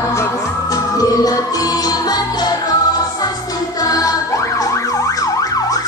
pintadas y el latín entre rosas pintadas.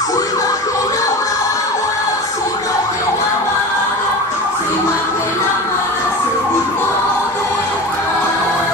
Su imagen amada, su imagen amada, su imagen amada se dignó dejar.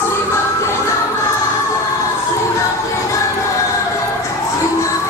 Su imagen amada, su imagen amada, su imagen amada.